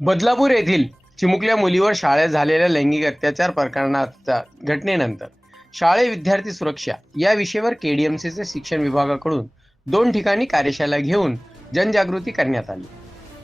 बदलापूर येथील चिमुकल्या मुलीवर शाळेत झालेल्या लैंगिक अत्याचार प्रकरणाच्या घटनेनंतर शाळे विद्यार्थी सुरक्षा या विषयावर केडीएमसीचे शिक्षण विभागाकडून दोन ठिकाणी कार्यशाळा घेऊन जनजागृती करण्यात आली.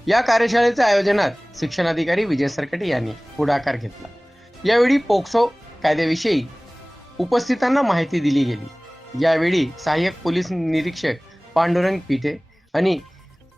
या कार्यशाळेच्या आयोजनात शिक्षणाधिकारी विजय सरकटे यांनी पुढाकार घेतला. यावेळी पोक्सो कायद्याविषयी उपस्थितांना माहिती दिली गेली. यावेळी सहाय्यक पोलीस निरीक्षक पांडुरंग पिठे आणि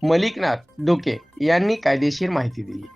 मलिकनाथ डोके यांनी कायदेशीर माहिती दिली.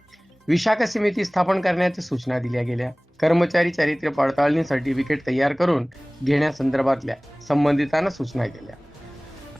विशाखा समिती स्थापन करण्याच्या सूचना दिल्या गेल्या. कर्मचारी चारित्र्य पडताळणी सर्टिफिकेट तयार करून घेण्यासंदर्भातल्या संबंधितांना सूचना केल्या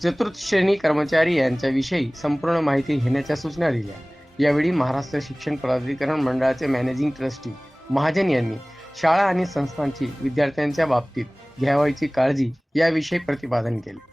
चतुर्थ श्रेणी कर्मचारी यांच्याविषयी संपूर्ण माहिती घेण्याच्या सूचना दिल्या. यावेळी महाराष्ट्र शिक्षण प्राधिकरण मंडळाचे मॅनेजिंग ट्रस्टी महाजन यांनी शाळा आणि संस्थांची विद्यार्थ्यांच्या बाबतीत घ्यावायची काळजी याविषयी प्रतिपादन केले.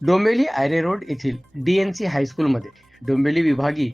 डोंबिवली आयरे रोड येथील डी एन सी हायस्कूलमध्ये डोंबिवली विभागी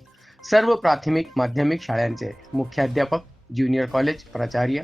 सर्व प्राथमिक माध्यमिक शाळांचे मुख्याध्यापक ज्युनियर कॉलेज प्राचार्य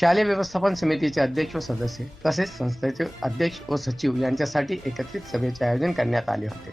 शालेय व्यवस्थापन समितीचे अध्यक्ष व सदस्य तसेच संस्थेचे अध्यक्ष व सचिव यांच्यासाठी एकत्रित सभेचे आयोजन करण्यात आले होते.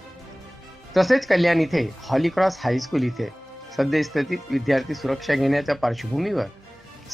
तसेच कल्याण इथे हॉलीक्रॉस हायस्कूल इथे सद्यस्थितीत विद्यार्थी सुरक्षा घेण्याच्या पार्श्वभूमीवर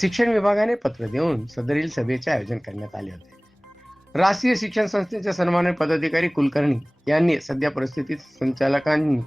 शिक्षण विभागाने पत्र देऊन सदरील सभेचे आयोजन करण्यात आले होते. राष्ट्रीय शिक्षण संस्थेचे सन्मान्य पदाधिकारी कुलकर्णी यांनी सध्या परिस्थितीत संचालकांनी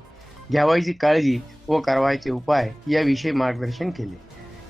घ्यावायची काळजी व कारवाईचे उपाय याविषयी मार्गदर्शन केले.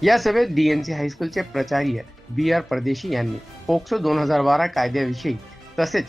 या सभेत डीएनसी हायस्कूलचे प्राचार्य बी आर परदेशी यांनी पोक्सो दोन हजार बारा कायद्याविषयी तसेच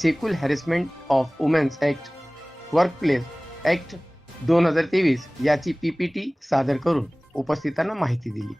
sexual harassment of women's act workplace act दोन हजार तेवीस याची पीपीटी सादर करून उपस्थितांना माहिती दिली.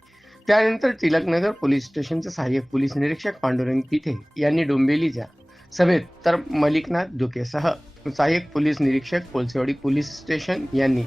त्यानंतर तिलकनगर पोलीस स्टेशनचे सहाय्यक पोलीस निरीक्षक पांडुरंग पिठे यांनी डोंबिवलीच्या सभेत तर मलिकनाथ डोकेसह सहाय्यक पोलीस निरीक्षक कोलसेवाडी पोलीस स्टेशन यांनी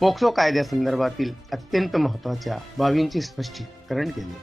पोक्सो कायद्यासंदर्भातील अत्यंत महत्त्वाच्या बाबींचे स्पष्टीकरण केले.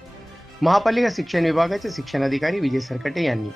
महापालिका शिक्षण विभागाचे शिक्षणाधिकारी विजय सरकटे यांनी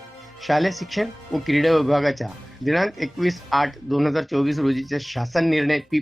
शालेय शिक्षण व क्रीडा विभागाच्या दिनांक एकवीस आठ दोन हजार चोवीस रोजीच्या शासन निर्णय पी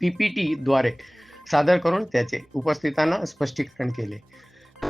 पी टी द्वारे सादर करून त्याचे उपस्थितांना स्पष्टीकरण केले.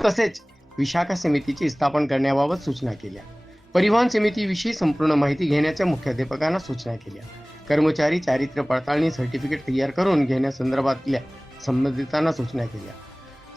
तसेच विशाखा समितीची स्थापन करण्याबाबत सूचना केल्या. परिवहन समितीविषयी संपूर्ण माहिती घेण्याच्या मुख्याध्यापकांना सूचना केल्या. कर्मचारी चारित्र्य पडताळणी सर्टिफिकेट तयार करून घेण्यासंदर्भातल्या संबंधितांना सूचना केल्या.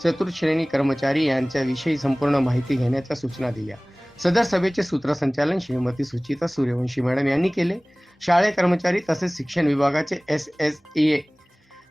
चतुर्थश्रेणी कर्मचारी यांच्याविषयी संपूर्ण माहिती घेण्याच्या सूचना दिल्या. सदर सभेचे सूत्रसंचालन श्रीमती सुचिता सूर्यवंशी मॅडम यांनी केले. शाळे कर्मचारी तसेच शिक्षण विभागाचे एस एस ए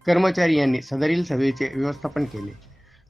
कर्मचारी यांनी सदरील सभेचे व्यवस्थापन केले.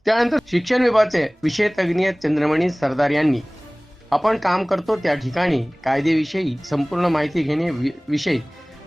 त्यानंतर शिक्षण विभागाचे विषय तज्ज्ञ चंद्रमणी सरदार यांनी आपण काम करतो त्या ठिकाणी कायदेविषयी संपूर्ण माहिती घेणे विषयी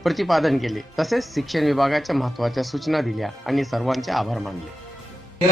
प्रतिपादन केले. तसेच शिक्षण विभागाच्या महत्त्वाच्या सूचना दिल्या आणि सर्वांचे आभार मानले.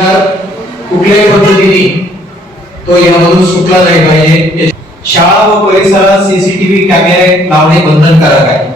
कुठल्याही पद्धतीने तो यामधून सुटला नाही पाहिजे. शाळा व परिसरात सीसीटीव्ही कॅमेरे लावणे बंधनकारक आहे.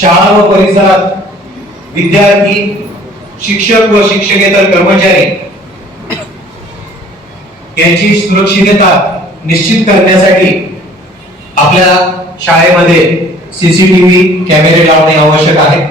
शाळा व परिसरात विद्यार्थी शिक्षक व शिक्षकेतर कर्मचारी यांची सुरक्षितता निश्चित करण्यासाठी आपल्या शाळेमध्ये सीसीटीव्ही कॅमेरे लावणे आवश्यक आहे.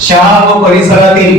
शाळा व परिसरातील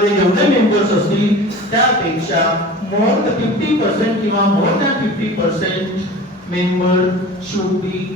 जेवढे मेंबर्स असतील त्यापेक्षा मोर दॅन फिफ्टी पर्सेंट किंवा more than fifty percent member should be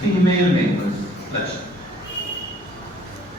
female members लक्षात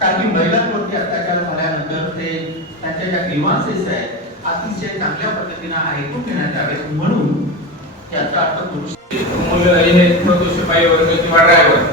कारण की महिलांवरती अत्याचार झाल्यानंतर ते त्यांच्या ज्या ग्रीवान्सेस आहेत अतिशय चांगल्या पद्धतीने ऐकून घेण्यात यावेत म्हणून याचा अर्थ पुरुष मुलं प्रदोषपायी वर्ग किंवा ड्रायव्हर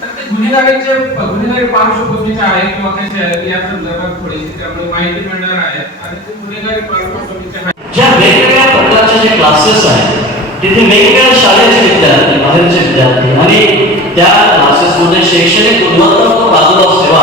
तर ते गुन्हेगारीचे गुन्हेगारी पार्श्वभूमीचे आहे किंवा कसे आहे या संदर्भात थोडीशी त्यामुळे माहिती मिळणार आहे. आणि ते गुन्हेगारी पार्श्वभूमीचे आहे. ज्या वेगवेगळ्या प्रकारचे जे क्लासेस आहेत तिथे वेगवेगळ्या शाळेचे विद्यार्थी बाहेरचे विद्यार्थी आणि त्या क्लासेसमध्ये शैक्षणिक गुणवत्ता तो बाजूला सेवा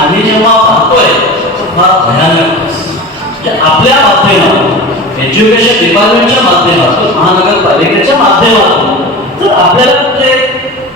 आम्ही जेव्हा पाहतोय तो फार भयानक म्हणजे आपल्या माध्यमातून एज्युकेशन डिपार्टमेंटच्या माध्यमातून महानगरपालिकेच्या माध्यमातून तर आपल्याला ते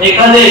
एखादे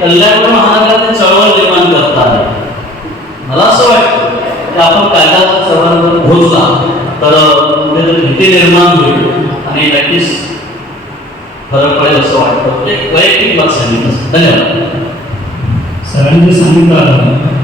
कल्याणपूर महानगरातील चळवळ निर्माण करता मला असं वाटतं की आपण कायदा सर्वांवर पोहोचला तर कुठेतरी भीती निर्माण होईल आणि नक्कीच फरक असं वाटतं. म्हणजे वैयक्तिक मत सांगितलं. धन्यवाद. सरांनी सांगितलं